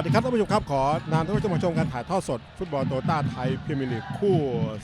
วัสดีครับท่านผู้ชมครับ ขอนำท่านผู้ชมมาชมการถ่ายทอดสด ฟุตบอลโตต้าไทยพรีเมียร์ลีกคู่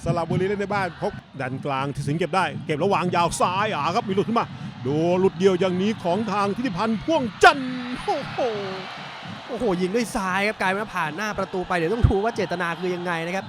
สระบุรีเล่นในบ้านพบดันกลางที่สิงห์เก็บได้ เก็บระหว่างยาวซ้ายอ่าครับมีหลุดขึ้นมา ดูหลุดเดียวอย่างนี้ของทางทิติพันธ์พ่วงจันทร์โอ้โหโอ้โหยิงด้วยซ้ายครับกลายเป็นว่าผ่านหน้าประตูไปเดี๋ยวต้องดูว่าเจตนาคือยังไงนะครับ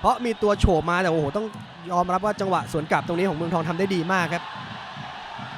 เพราะมีตัวโฉบมาแต่โอ้โหต้องยอมรับว่าจังหวะสวนกลับตรงนี้ของเมืองทองทำได้ดีมากครับ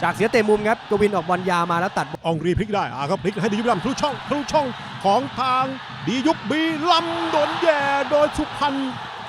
จากเสียเตะมุมครับกวินออกบอลยาวมาแล้วตัดอองรีพลิกได้อ่าครับพลิกให้ดียุบลำทะลุช่องทะลุช่อง ของทางดียุบบีลำโดนแย่โดยสุพรรณ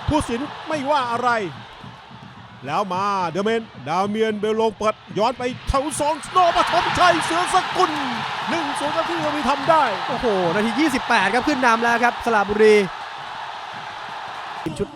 ผู้สินไม่ว่าอะไร แล้วมาเดเมน ดาวเมียนเบลลงเปิดย้อนไปเท่าสองสโนปฐมชัยเสือสกุลหนึ่งศูนย์ที่เรามีทำได้ โอ้โห นาที 28 ครับขึ้นนำแล้วครับ สระบุรีทีมชุด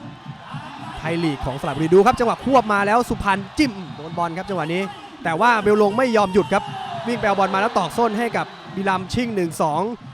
ไทยลีกของสระบุรีดูครับจังหวะควบมาแล้วสุพรรณจิ้มโดนบอลครับจังหวะนี้ แต่ว่าเบลลงไม่ยอมหยุดครับวิ่งไปเอาบอลมาแล้วตอกส้นให้กับบิลัมชิ่ง 1-2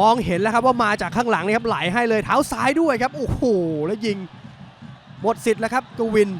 มองเห็นแล้วครับว่ามาจากข้างหลังนะครับไหลให้เลยเท้าซ้ายด้วยครับโอ้โหแล้วยิงหมดสิทธิ์แล้วครับกวิน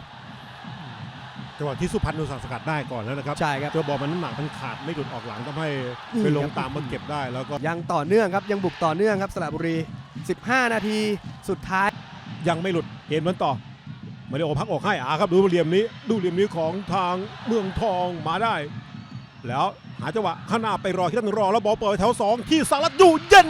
จังหวะที่สุพรรณโดนสกัดได้ก่อนแล้วนะครับใช่ครับเจอบอลมันน้ำหนักมันขาดไม่หลุดออกหลังทำให้นี่ไปลงครับตามมาเก็บได้แล้วก็ยังต่อเนื่องครับยังบุกต่อเนื่องครับสระบุรี 15 นาทีสุดท้ายยังไม่หลุดเกมมันต่อมาริโอพักออกให้อ่าครับดูเหลี่ยมนี้ ดูเหลี่ยมนี้ของทางเมืองทองมาได้ แล้ว หาจังหวะข้างหน้าไปรอที่นั่นรอแล้วบอลเปิดแถวสองที่สารัตอยู่เย็น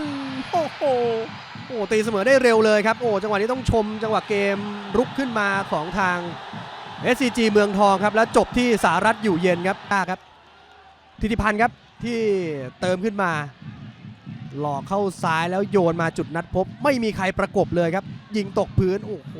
โอ้โหโอ้ตีเสมอได้เร็วเลยครับโอ้จังหวะนี้ต้องชมจังหวะเกมรุกขึ้นมาของทาง SCG เมืองทองครับแล้วจบที่สารัตอยู่เย็นครับอ่าครับทิติพันธ์ครับที่เติมขึ้นมา หลอกเข้าซ้ายแล้วโยนมาจุดนัดพบ ไม่มีใครประกบเลยครับ ยิงตกพื้นโอ้โห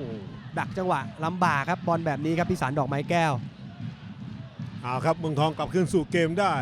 ดักจังหวะลำบากครับบอลแบบนี้ครับพิสารดอกไม้แก้ว เอาครับเมืองทองกลับคืนสู่เกมได้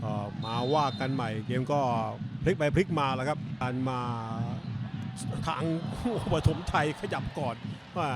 เอ่อมาว่ากันใหม่เกมก็พลิกไปพลิกมาแล้วครับการมาทางปฐมชัยขยับก่อนว่า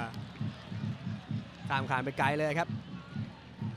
ตามขานไปไกลเลยครับ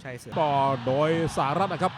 ใช่เสือก็โดยสารัตนะครับ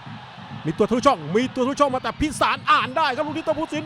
มีตัวทะลุช่อง มีตัวทะลุช่องมาแต่พิสารอ่านได้ครับลูกนี้ตัวผู้สิน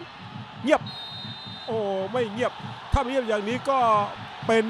เงียบ โอ้ไม่เงียบ ถ้าไม่เงียบอย่างนี้ก็เป็น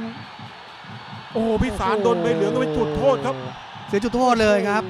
โอ้พิสารโดนใบเหลืองก็เป็นจุดโทษครับ เสียจุดโทษเลยครับ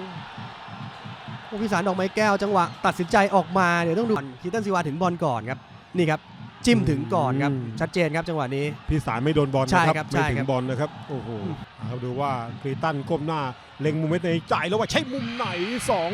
โอ้พิสารดอกไม้แก้วจังหวะตัดสินใจออกมาเดี๋ยวต้องดูคีตันซิวาถึงบอลก่อนครับนี่ครับจิ้มถึงก่อนครับอืมชัดเจนครับจังหวะนี้พิสารไม่โดนบอลใช่นะคครัรับบใช่ไม่ถึครังบบอลนะครับโอ้โหเอาครับดูว่าครีตันก้มหน้าเล็งมุมไว้ในใจแล้วว่าใช่มุมไหน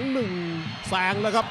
2-1แซงแล้วครับ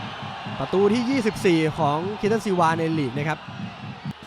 ประตูที่ 24 ของคีตันซิวาในลีกนะครับ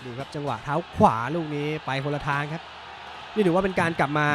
ดูครับจังหวะเท้าขวาลูกนี้ไปคนละทางครับ นี่ถือว่าเป็นการกลับมา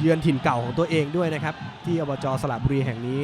เยือนถิ่นเก่าของตัวเองด้วยนะครับ ที่อบจสระบุรีแห่งนี้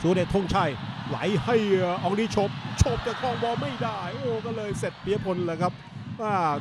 ชูเดชธงชัยไหลให้อองดีโฉบโฉบแต่คลองบอลไม่ได้ โอ้ก็เลยเสร็จเปียพลเลยครับ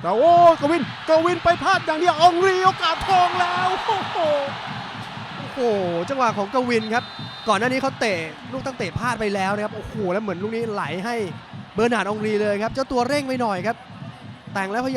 แต่โอ้กวินกวินไปพลาดอย่างเดียวอองรีโอกาสทองแล้วโอ้โหโอ้โหจังหวะของกวินครับ ก่อนหน้านี้เขาเตะลูกตั้งเตะพลาดไปแล้วนะครับโอ้โหแล้วเหมือนลูกนี้ไหลให้เบอร์นาร์ดองรีเลยครับเจ้าตัวเร่งไปหน่อยครับ แต่งแล้วพยายามโ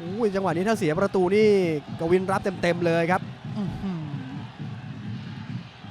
อ้ยจังหวะนี้ถ้าเสียประตูนี่กวินรับเต็มๆเลยครับอื้อหือ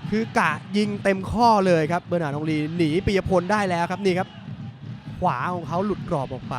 คือกะยิงเต็มข้อเลยครับเบอร์นาร์ดอองรีหนีปิยพลได้แล้วครับนี่ครับ ขวาของเขาหลุดกรอบออกไป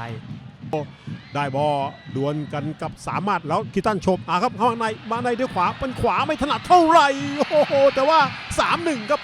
ได้บอลดวลกันกับสามารถแล้วคิตันโฉบอ่าครับเข้ามาในมาในด้วยขวาเป็นขวาไม่ถนัดเท่าไหร่โอ้โหแต่ว่า 3-1ครับ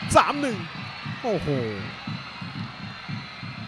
3-1โอ้โห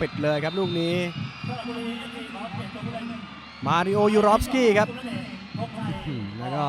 ปิดเลยครับลูกนี้ มาริโอยูรอฟสกี้ครับอืมแล้วก็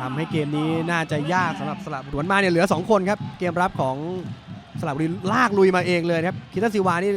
ทำให้เกมนี้น่าจะยากสำหรับสลับหวนมาเนี่ยเหลือ 2 คนครับ เกมรับของสลับบุรีลากลุยมาเองเลยครับคิตันซิวานี่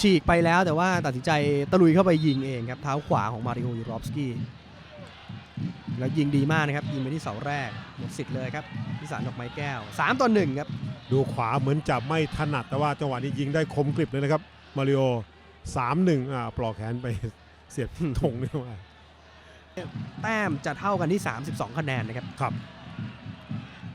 ฉีกไปแล้วแต่ว่าตัดสินใจตะลุยเข้าไปยิงเองครับ เท้าขวาของมาริโอยูรอฟสกี้แล้วยิงดีมากนะครับ ยิงไปที่เสาแรกหมดสิทธิ์เลยครับพิสารดอกไม้แก้ว 3ต่อ1ครับ ดูขวาเหมือนจะไม่ถนัดแต่ว่าจังหวะนี้ยิงได้คมกริบเลยนะครับมาริโอ 3-1อ่าปลอกแขนไปเสียบธงนี่ว่าแต้มจะเท่ากันที่ 32 คะแนนนะครับ ครับ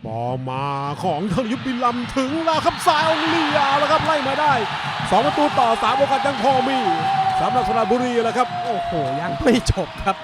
บอลมาของทางยุบบิลัมถึงแล้วครับสายองเลียแล้วครับไล่มาได้ 2 ประตูต่อ 3 โอกาสยังพอมีสำหรับสระบุรีแล้วครับ โอ้โห ยังไม่จบครับ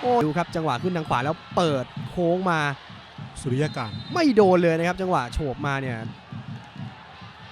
โอ้ดูครับจังหวะขึ้นทางขวาแล้วเปิดโค้งมา สุริยการไม่โดนเลยนะครับ จังหวะโฉบมาเนี่ย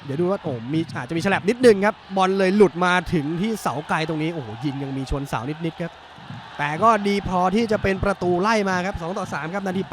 เดี๋ยวดูว่าโอ้มีอาจจะมีฉลับนิดนึงครับ บอลเลยหลุดมาถึงที่เสาไกลตรงนี้ โอ้โหยิงยังมีชนเสานิดๆครับ แต่ก็ดีพอที่จะเป็นประตูไล่มาครับ2ต่อ3ครับนาที 85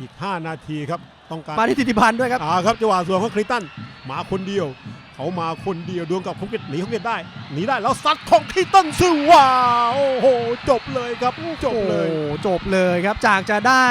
อีก 5 นาทีครับต้องการมาที่ธิติพันธ์ด้วยครับอ่าครับจังหวะสวนของคลินตันมาคนเดียว เขามาคนเดียวดวลกับฮุกเก็ตหนีฮุกเก็ตได้หนีได้แล้วซัดของคลินตันซึ่งว้าโอ้โหจบเลยครับจบเลยโอ้จบเลยครับจากจะได้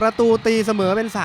ประตูตีเสมอเป็น 3-3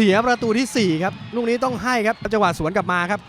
เสียประตูทีสี่ 4 ครับ ลูกนี้ต้องให้ครับจังหวะสวนกลับมาครับ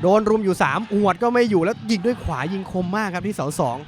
โดนรุมอยู่ 3 อวดก็ไม่อยู่แล้วยิงด้วยขวายิงคมมากครับที่เสาสอง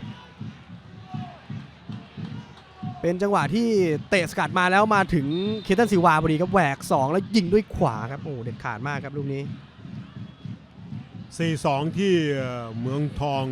เป็นจังหวะที่เตะสกัดมาแล้วมาถึงเคตันซิวาพอดีครับแหวก 2 แล้วยิงด้วยขวาครับโอ้เด็ดขาดมากครับลูกนี้ 4-2 ที่เอ่เมืองทอง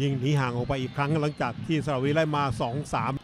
ยิงหนีห่างออกไปอีกครั้งหลังจากที่สระบุรีไล่มา 2-3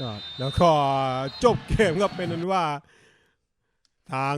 ก็แล้วก็จบเกมก็เป็นนั้นว่า ทาง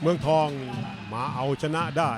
เมืองทองมาเอาชนะได้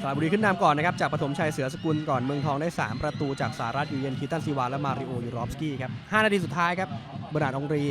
สระบุรีขึ้นนำก่อนนะครับ จากปฐมชัยเสือสกุลก่อนเมืองทองได้ 3 ประตูจากสารัตอยู่เย็นคีตันซีวาและมาริโอยูรอฟสกี้ครับ5นาทีสุดท้ายครับเบอร์นาร์ดองรี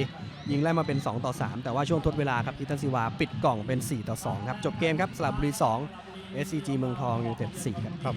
ยิงไล่มาเป็น 2 ต่อ 3 แต่ว่าช่วงทดเวลาครับคีตันซีวาปิดกล่องเป็น 4 ต่อ 2 ครับ จบเกมครับสระบุรี 2 SCG เมืองทองยูเต็ด4ครับ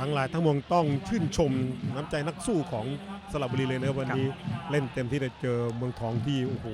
ทั้งหลายทั้งมวลต้องชื่นชมน้ำใจนักสู้ของสระบุรีเลยนะครับวันนี้เล่นเต็มที่ได้เจอเมืองทองที่โอ้โห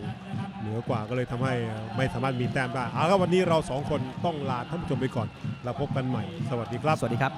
เหนือกว่าก็เลยทำให้ไม่สามารถมีแต้มได้เอาละวันนี้เราสองคนต้องลาท่านผู้ชมไปก่อนเราพบกันใหม่ สวัสดีครับ สวัสดีครับ